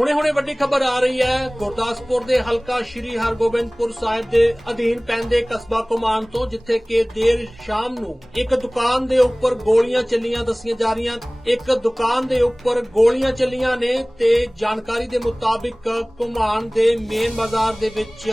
ਹੁਣੇ ਹੁਣੇ ਵੱਡੀ ਖਬਰ ਆ ਰਹੀ ਹੈ। ਗੁਰਦਾਸਪੁਰ ਦੇ ਹਲਕਾ ਸ਼੍ਰੀ ਹਰਗੋਬਿੰਦਪੁਰ ਸਾਹਿਬ ਦੇ ਅਧੀਨ ਪੈਂਦੇ ਕਸਬਾ ਕੁਮਾਨ ਤੋਂ, ਜਿੱਥੇ ਕਿ ਦੇਰ ਸ਼ਾਮ ਨੂੰ ਇੱਕ ਦੁਕਾਨ ਦੇ ਉੱਪਰ ਗੋਲੀਆਂ ਚੱਲੀਆਂ ਦੱਸੀਆਂ ਜਾ ਰਹੀਆਂ। ਇੱਕ ਦੁਕਾਨ ਦੇ ਉੱਪਰ ਗੋਲੀਆਂ ਚੱਲੀਆਂ ਨੇ ਤੇ ਜਾਣਕਾਰੀ ਦੇ ਮੁਤਾਬਿਕ ਕੁਮਾਨ ਦੇ ਮੇਨ ਬਾਜ਼ਾਰ ਦੇ ਵਿੱਚ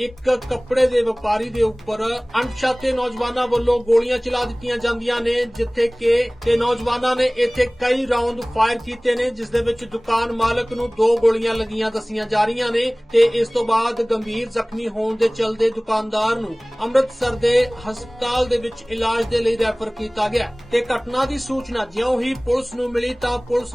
ਇੱਕ ਕੱਪੜੇ ਦੇ ਵਪਾਰੀ ਦੇ ਉੱਪਰ ਅਣਛਾਤੇ ਨੌਜਵਾਨਾਂ ਵੱਲੋਂ ਗੋਲੀਆਂ ਚਲਾ ਦਿੱਤੀਆਂ ਜਾਂਦੀਆਂ ਨੇ, ਜਿੱਥੇ ਕਿ ਤੇ ਨੌਜਵਾਨਾਂ ਨੇ ਇੱਥੇ ਕਈ ਰਾਉਂਡ ਫਾਇਰ ਕੀਤੇ ਨੇ, ਜਿਸ ਦੇ ਵਿੱਚ ਦੁਕਾਨ ਮਾਲਕ ਨੂੰ ਦੋ ਗੋਲੀਆਂ ਲੱਗੀਆਂ ਦੱਸੀਆਂ ਜਾ ਰਹੀਆਂ ਨੇ ਤੇ ਇਸ ਤੋਂ ਬਾਅਦ ਗੰਭੀਰ ਜ਼ਖਮੀ ਹੋਣ ਦੇ ਚਲਦੇ ਦੁਕਾਨਦਾਰ ਨੂੰ ਅੰਮ੍ਰਿਤਸਰ ਦੇ ਹਸਪਤਾਲ ਦੇ ਵਿੱਚ ਇਲਾਜ ਦੇ ਲਈ ਰੈਫਰ ਕੀਤਾ ਗਿਆ। ਤੇ ਘਟਨਾ ਦੀ ਸੂਚਨਾ ਜਿਉਂ ਹੀ ਪੁਲਿਸ ਨੂੰ ਮਿਲੀ ਤਾਂ ਪੁਲਿਸ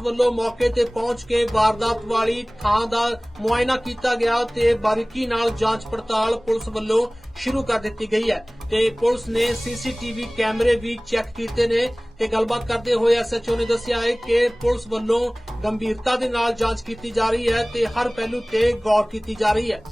ਵੱਲੋਂ ਮੌਕੇ ਤੇ ਪਹੁੰਚ ਕੇ ਵਾਰਦਾਤ ਵਾਲੀ ਥਾਂ ਦਾ ਮੁਆਇਨਾ ਕੀਤਾ ਗਿਆ ਤੇ ਬਾਰੀਕੀ ਨਾਲ ਜਾਂਚ ਪੜਤਾਲ ਪੜਤਾਲ ਪੁਲਿਸ ਵੱਲੋਂ ਸ਼ੁਰੂ ਕਰ ਦਿੱਤੀ ਗਈ ਹੈ ਤੇ ਪੁਲਿਸ ਨੇ ਸੀਸੀਟੀਵੀ ਕੈਮਰੇ ਵੀ ਚੈੱਕ ਕੀਤੇ ਨੇ ਤੇ ਗੱਲਬਾਤ ਕਰਦੇ ਹੋਏ ਐਸਐਚਓ ਨੇ ਦੱਸਿਆ ਹੈ ਕਿ ਪੁਲਿਸ ਵੱਲੋਂ ਗੰਭੀਰਤਾ ਦੇ ਨਾਲ ਜਾਂਚ ਕੀਤੀ ਜਾ ਰਹੀ ਹੈ ਤੇ ਹਰ ਪਹਿਲੂ ਤੇ ਗੌਰ ਕੀਤੀ ਜਾ ਰਹੀ ਹੈ।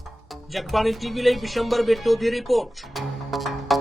ਜਗਬਾਣੀ ਟੀਵੀ ਲਈ ਬਿਸ਼ੰਬਰ ਬੇਟੋ ਦੀ ਰਿਪੋਰਟ।